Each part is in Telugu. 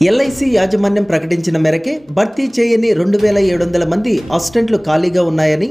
ఎల్ఐసి యాజమాన్యం ప్రకటించిన మేరకే భర్తీ చేయని రెండు వేల ఏడు వందల మంది అసిస్టెంట్లు ఖాళీగా ఉన్నాయని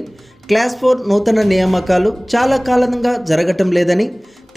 క్లాస్ ఫోర్ నూతన నియామకాలు చాలా కాలంగా జరగటం లేదని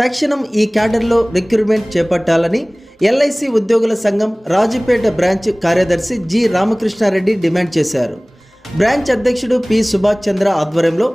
తక్షణం ఈ క్యాడర్లో రిక్రూట్మెంట్ చేపట్టాలని ఎల్ఐసి ఉద్యోగుల సంఘం రాజుపేట బ్రాంచ్ కార్యదర్శి జి రామకృష్ణారెడ్డి డిమాండ్ చేశారు. బ్రాంచ్ అధ్యక్షుడు పి సుభాష్ చంద్ర ఆధ్వర్యంలో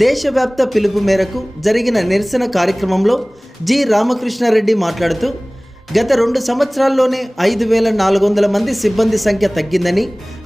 దేశవ్యాప్త పిలుపు మేరకు జరిగిన నిరసన కార్యక్రమంలో జి రామకృష్ణారెడ్డి మాట్లాడుతూ గత రెండు సంవత్సరాల్లోనే ఐదు వేల నాలుగు వందల మంది సిబ్బంది సంఖ్య తగ్గిందని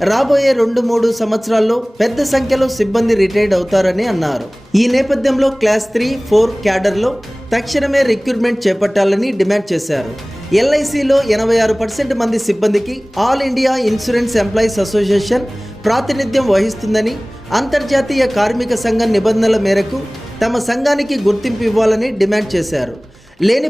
రాబోయే రెండు మూడు సంవత్సరాల్లో పెద్ద సంఖ్యలో సిబ్బంది రిటైర్డ్ అవుతారని అన్నారు. ఈ నేపథ్యంలో క్లాస్ త్రీ ఫోర్ క్యాడర్లో తక్షణమే రిక్రూట్మెంట్ చేపట్టాలని డిమాండ్ చేశారు. ఎల్ఐసిలో ఎనభై ఆరు పర్సెంట్ మంది సిబ్బందికి All India Insurance Employees Association ప్రాతినిధ్యం వహిస్తుందని అంతర్జాతీయ కార్మిక సంఘం నిబంధనల మేరకు తమ సంఘానికి గుర్తింపు ఇవ్వాలని డిమాండ్ చేశారు. లేని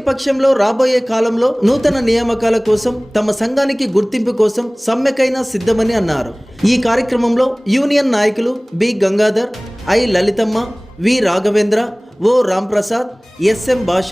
పక్షంలో రాబోయే కాలంలో నూతన నియామకాల కోసం తమ సంఘానికి గుర్తింపు కోసం సమ్మెకైనా సిద్ధమని అన్నారు. ఈ కార్యక్రమంలో యూనియన్ నాయకులు B. Gangadhar I. Lalitamma V. Raghavendra O. Ramprasad SM Basha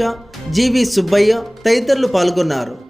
GV Subbaiah తదితరులు పాల్గొన్నారు.